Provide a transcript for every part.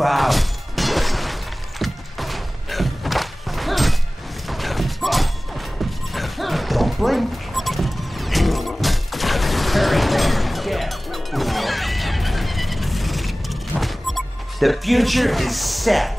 Don't blink. The future is set.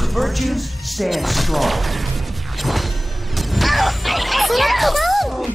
The virtues stand strong.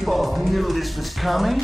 You all knew this was coming.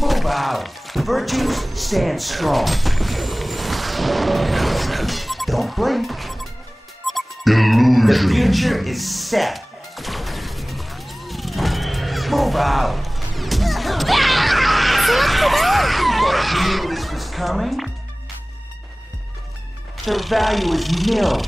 Move out. The virtues stand strong. Don't blink. Illusion. The future is set. Move out. You knew this was coming. Their value is nil.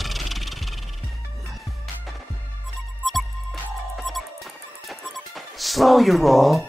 Slow your roll.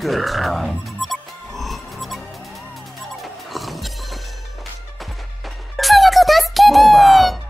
Good time. Move out.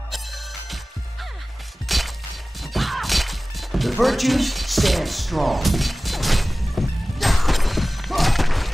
The virtues stand strong.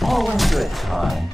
All in good time.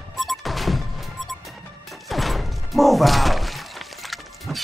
Move out.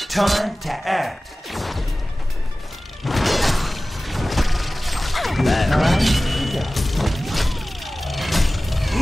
Time to act. Time to go.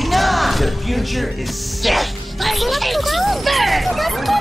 Enough! The future is set! Very let's go!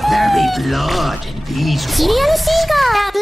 There be blood and bees. Double tap!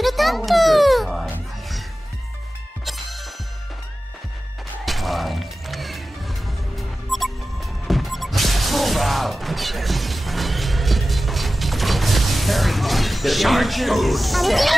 The Shark is set!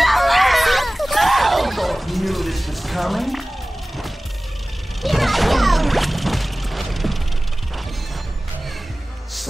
I knew this was coming.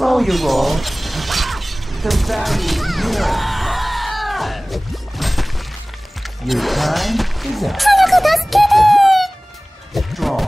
Your roll. The value nil. Your time is up. Draw.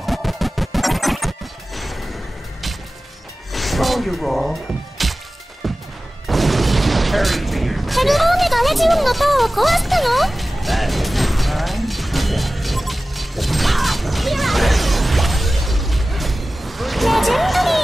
Your roll. Hurry to your ヘルローネがレジウムの塔を壊したの time.? レジェンドリー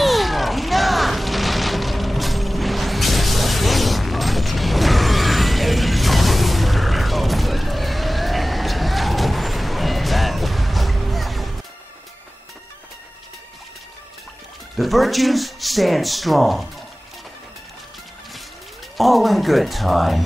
The virtues stand strong. All in good time.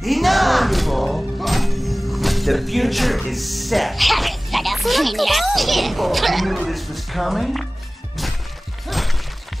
Inaudible! The future is set. People knew this was coming.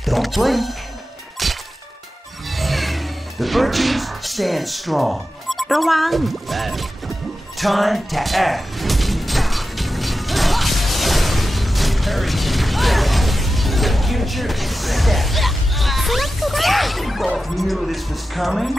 Don't blink. The virtues stand strong. Time to act. Both knew this was coming.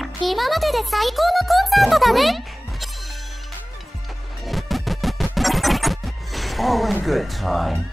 All in good time.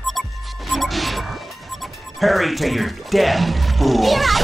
Hurry to your death, fool. Here I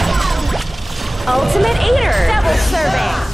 go! Ultimate Eater! Double serving!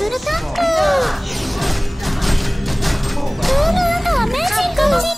ブルタップうわアメージングマジッ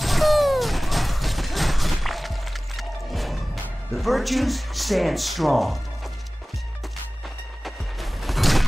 The virtues stand strong.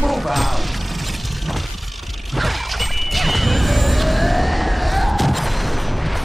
Move out.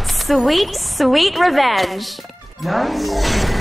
Sweet sweet revenge Nice.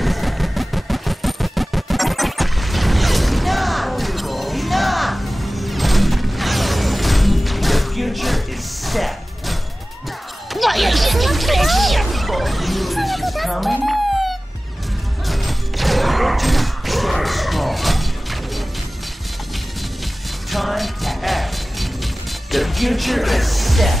future is set.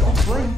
Don't blink.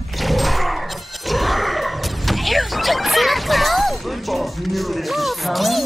Footballs knew this was coming.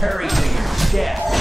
To your death.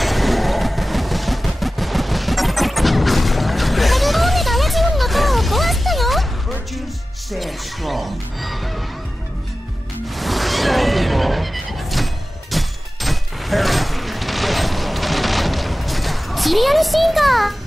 リアルシンガー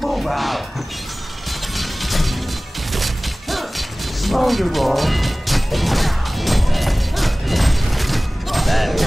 Move out. Slow your roll.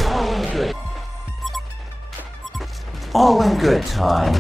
All in good. All in good time.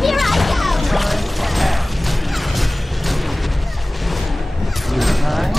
Here I go! Time.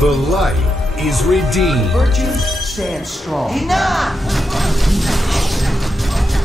The light is redeemed. Virtues stand strong. Enough!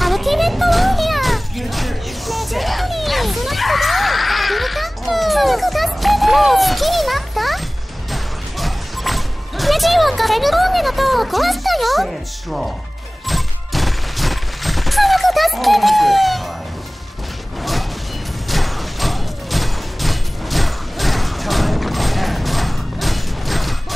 アルティメットウォーリア Future is レジェ set. ンド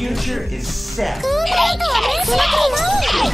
future is set. You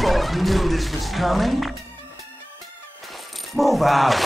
both knew this was coming. Move out.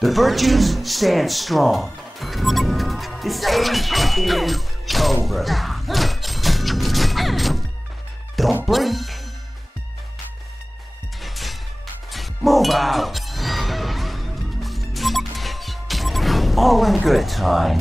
The virtues stand strong. This age is over. All in good time.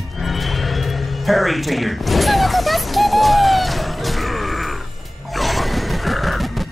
Hurry to your 早く助けて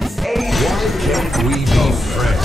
This age Can't we be friends?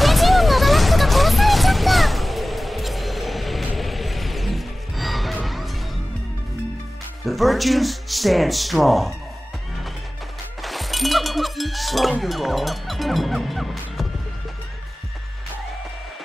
レジオンのラワックが壊されちゃった The virtues stand strong. Slow your roll.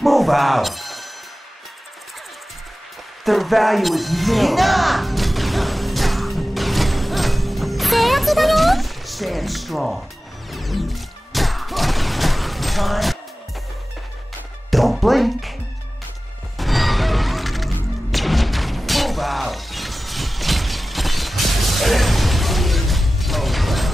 Move out. Their value is nil. Stand strong. Time. Don't blink.